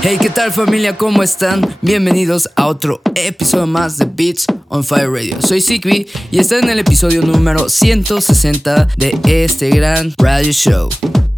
Hey, ¿qué tal familia? ¿Cómo están? Bienvenidos a otro episodio más de Beats on Fire Radio. Soy Sigby y está en el episodio número 160 de este gran radio show.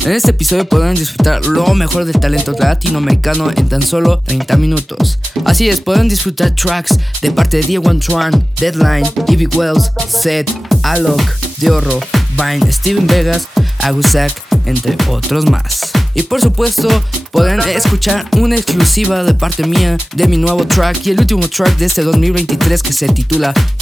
En este episodio podrán disfrutar lo mejor del talento latinoamericano en tan solo 30 minutos. Así es, podrán disfrutar tracks de parte de Diego Antwan, Deadline, Ivy Wells, Seth, Alok, Diorro, Vine, Steven Vegas, Agusak, entre otros más. Y por supuesto, podrán escuchar una exclusiva de parte mía de mi nuevo track y el último track de este 2023 que se titula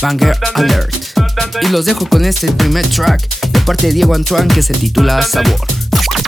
Banger Alert. Y los dejo con este primer track de parte de Diego Antoine que se titula Sabor.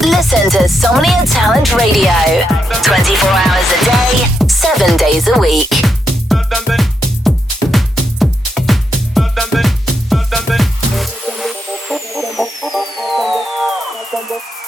Listen to Somnia Talent Radio 24 hours a day, 7 days a week.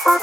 Thank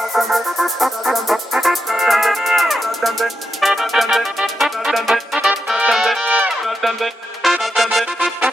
you.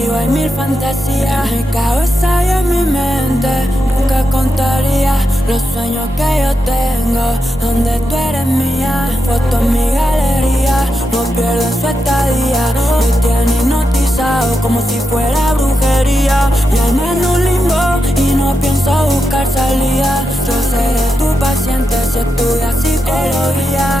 sueños que yo tengo, donde tú eres mía, foto en mi galería, no pierdes su estadía, me tiene hipnotizado como si fuera brujería, ya en un limbo y no pienso buscar salida, yo seré tu paciente si estudias psicología,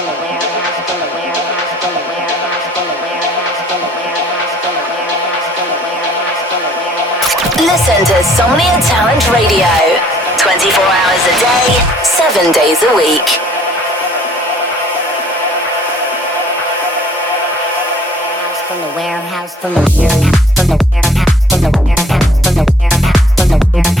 From the warehouse from the warehouse from the warehouse from the warehouse warehouse warehouse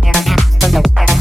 warehouse warehouse.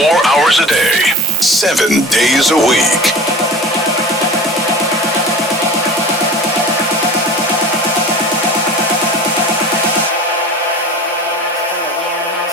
24 hours a day, 7 days a week.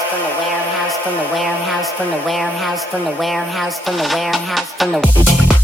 from the warehouse, from the warehouse, from the warehouse, from the warehouse, from the warehouse. from the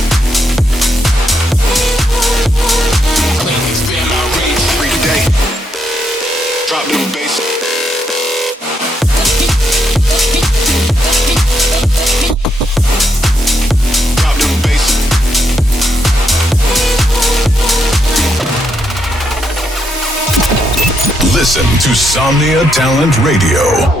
to Somnia Talent Radio.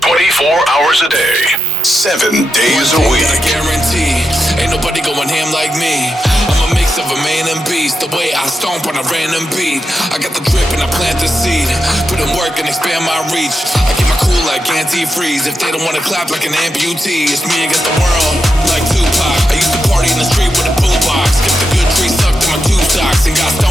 24 hours a day, 7 days a week. I guarantee ain't nobody going ham like me. I'm a mix of a man and beast. The way I stomp on a random beat. I got the drip and I plant the seed. Put in work and expand my reach. I keep my cool like antifreeze. If they don't wanna clap like an amputee, it's me against the world like Tupac. I used to party in the street with a boombox. Kept the good tree sucked in my tube socks and got stoned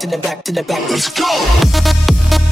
to the back to the back. Let's go!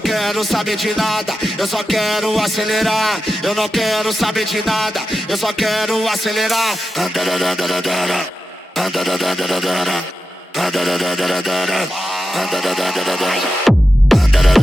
Não quero saber de nada, eu só quero acelerar. Eu não quero saber de nada, eu só quero acelerar.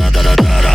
Vini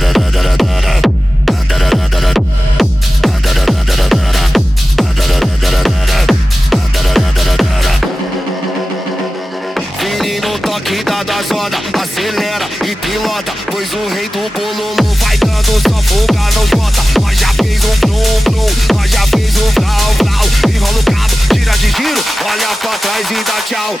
acelera e pilota, pois o rei do bololo vai dando só fuga nos bota. Nós já fez um brum brum, nós já fez um vral vral, enrola o cabo, tira de giro, olha pra trás e dá tchau.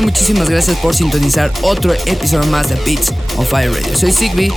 Muchísimas gracias por sintonizar otro episodio más de Beats on Fire Radio. Soy Zigbee,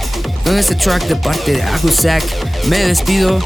con este track de parte de Agusak. Me despido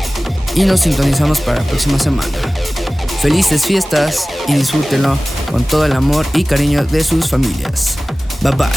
y nos sintonizamos para la próxima semana. Felices fiestas y disfrútenlo con todo el amor y cariño de sus familias. Bye bye.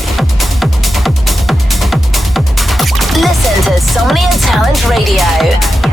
Listen Talent Radio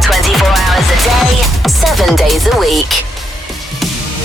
24 hours a day, 7 days a week.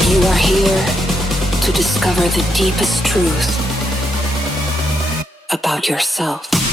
You are here to discover the deepest truth about yourself.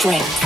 strength.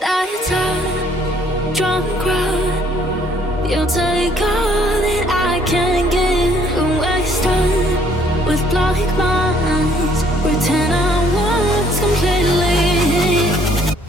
Lights out, drunk crowd. You take all that I can give and waste time with blank minds. Pretend I was completely.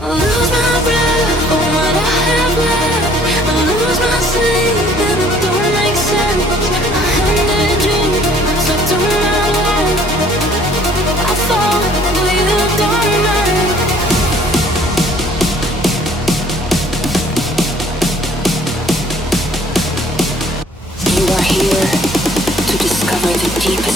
I lose my breath oh on what I have left. I lose my sleep.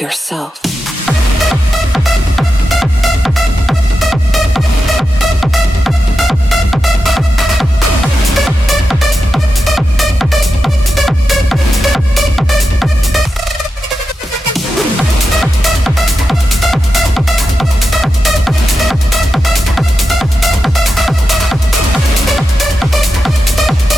Yourself.